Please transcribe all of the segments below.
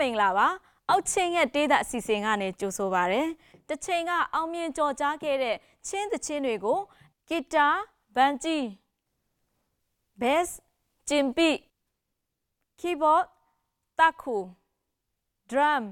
မင်္ဂလာပါအောက်ချင်းရဲ့တေးသက်အစီအစဉ်ကနေကြိုဆိုပါရယ်တစ်ချိန်ကအောင်မြင်ကြော်ကြားခဲ့တဲ့ချင်းသချင်းတွေကိုဂီတာဘန်ဂျီဘက်စ်ဂျင်ပီကီးဘုတ်တက်ခုဒရမ်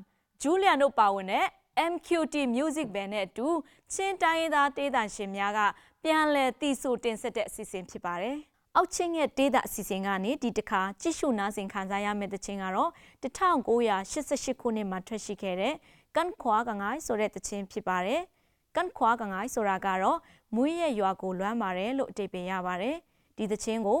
ဂျူလီယန်တို့ပါဝင်တဲ့ MQT Music Band နဲ့အတူချင်းတိုင်းရင်းသားတေးသံရှင်များကပြန်လည်တည်ဆူတင်ဆက်တဲ့အစီအစဉ်ဖြစ်ပါတယ်။ အောက်ချင်းရဲ့ဒေသအစီအစဉ်ကနေဒီတစ်ခါကြည့်ရှုနားဆင်ခံစားရမယ့်တခြင်းကတော့1988ခုနှစ်မှာထွက်ရှိခဲ့တဲ့ကန်ခွာကငိုင်းဆိုတဲ့တခြင်းဖြစ်ပါတယ်။ကန်ခွာကငိုင်းဆိုတာကတော့မွေးရဲ့ရွာကိုလွမ်းပါတယ်လို့အတိတ်ပင်ရပါတယ်။ဒီတခြင်းကို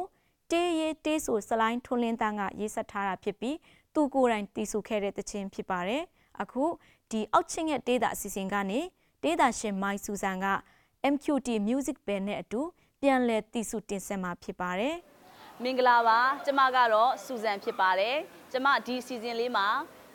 တေးရေးတေးဆိုစလိုင်းထွန်းလင်းတန်းကရေးဆက်ထားတာဖြစ်ပြီးသူကိုယ်တိုင်တည်ဆူခဲ့တဲ့တခြင်းဖြစ်ပါတယ်။အခုဒီအောက်ချင်းရဲ့ဒေသအစီအစဉ်ကနေဒေသရှင်မိုင်ဆူဆန်က MQT Music Band နဲ့အတူ ပြန်လည်တည်ဆူတင်ဆက်မှာဖြစ်ပါတယ်။မင်္ဂလာပါကျမကတော့စူဇန်ဖြစ်ပါတယ်။ကျမဒီစီဇန်လေးမှာ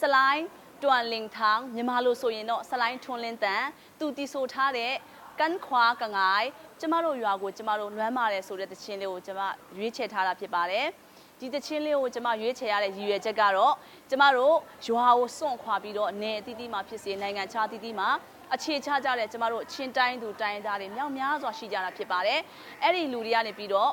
စလိုင်းတွန်လင်ထောင်မြန်မာလိုဆိုရင်တော့စလိုင်းထွန်းလင်းတန်သူတည်ဆိုထားတဲ့ကန်ခွာကငိုင်းကျမတို့ရွာကိုကျမတို့လွမ်းပါတယ်ဆိုတဲ့တခြင်းလေးကိုကျမရွေးချယ်ထားတာဖြစ်ပါတယ်။ဒီတချင်းလေးကိုကျမရွေးချယ်ရတဲ့ရည်ရွယ်ချက်ကတော့ကျမတို့ရွာကိုစွန့်ခွာပြီးတော့နေအသီးသီးမှာဖြစ်စေနိုင်ငံခြားအသီးသီးမှာ အခြေချကြတဲ့ကျမတို့ချင်းတိုင်းသူတိုင်းသားတွေမြောက်များစွာရှိကြတာဖြစ်ပါတယ်အဲ့ဒီလူတွေကနေပြီးတော့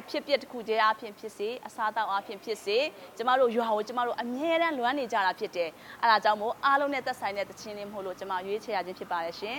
အဖြစ်ပြက်တစ်ခုတည်းအဖြစ်ဖြစ်စေအစားအသောက်အဖြစ်ဖြစ်စေကျမတို့ရွာကိုကျမတို့အမြဲတမ်းလွမ်းနေကြတာဖြစ်တယ်အဲဒါကြောင့်မို့အားလုံးနဲ့သက်ဆိုင်တဲ့တခြင်းလေးမဟုတ်လို့ကျမရွေးချယ်ရခြင်းဖြစ်ပါတယ်ရှင်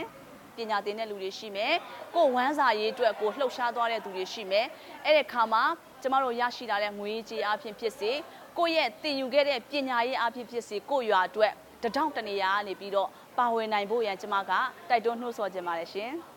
ပညာသင်တဲ့လူတွေရှိမယ်ကိုဝမ်းစာရေးအတွက်ကိုလှုပ်ရှားသွားတဲ့သူတွေရှိမယ်အဲ့ဒီခါမှာကျမတို့ရရှိလာတဲ့ငွေကြေးအဖြစ်ဖြစ်စေကိုရဲ့သင်ယူခဲ့တဲ့ပညာရေးအဖြစ်ဖြစ်စေကိုရွာအတွက်တထောင်တနေရာကနေပြီးတော့ ပါဝင်နိုင်ဖို့ရန်ကျွန်မကတိုက်တွန်းနှိုးဆော်ခြင်းပါတယ်ရှင်။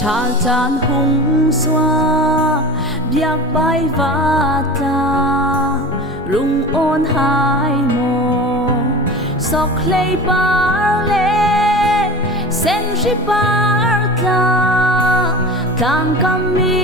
tar tan hung xoa biak bay va ta lung on hai mo sok lay bar le sen shi bar ta tang kam mi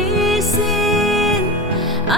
sin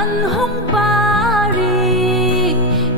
an hung ba ri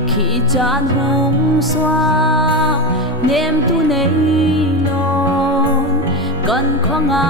khi tan hung xoa nem tu nei lo กันข้างา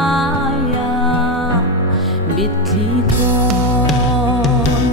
ยาบิดที่ทอน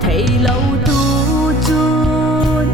ไทยเราตูจูน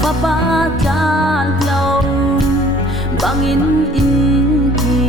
ฟ้าบาจาเราบางอินอินที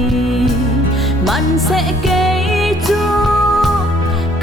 มันเสเกจู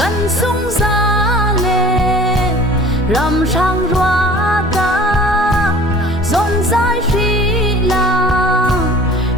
กันสงสารเลรำ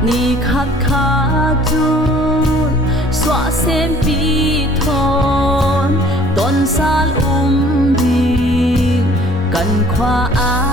你卡卡住，耍线比通，断沙 lumbi，干垮爱。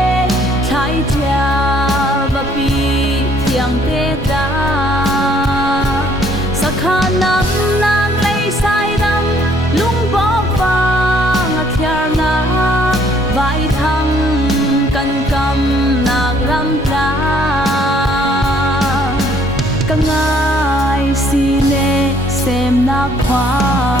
发狂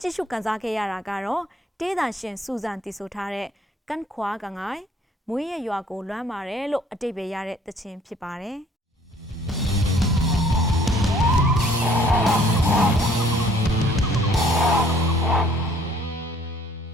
ကြည့်ရှုကန်စားခဲ့ရတာကတော့တေးတန်ရှင်စူဇန်တီဆိုထားတဲ့ကန်ခွာကငိုင်မွေးရရွာကိုလွမ်းပါတယ်လို့အတိတ်ပဲရတဲ့သချင်းဖြစ်ပါတယ်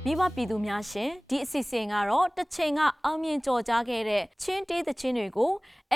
မိဘပြည်သူများရှင်ဒီအစီအစဉ်ကတော့တစ်ချိန်ကအောင်မြင်ကြော်ကြားခဲ့တဲ့ချင်းတေးသချင်းတွေကို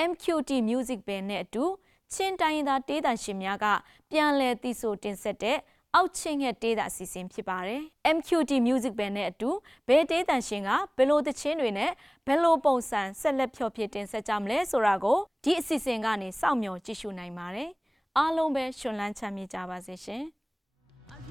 MQT Music Band နဲ့အတူချင်းတိုင်းရင်းသားတေးသံရှင်များကပြန်လည်တည်ဆိုတင်ဆက်တဲ့ အောက်ချင်းရဲ့တေးသံအစီအစဉ်ဖြစ်ပါတယ်။ MQT Music Band နဲ့အတူဘယ်တေးသံရှင်ကဘယ်လိုသချင်းတွေနဲ့ဘယ်လိုပုံစံဆက်လက်ဖျော်ဖြေတင်ဆက်ကြမလဲဆိုတာကိုဒီအစီအစဉ်ကနေစောင့်မျှော်ကြည့်ရှုနိုင်ပါတယ်။အားလုံးပဲရှင်လန်းချမ်းမြေ့ကြပါစေရှင်။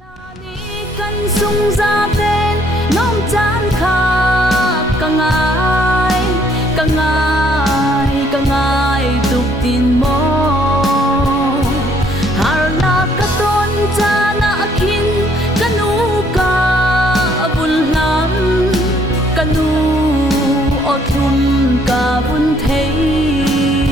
Lani kan sung za ben nom chan kha ka ngai ka ngai ka ngai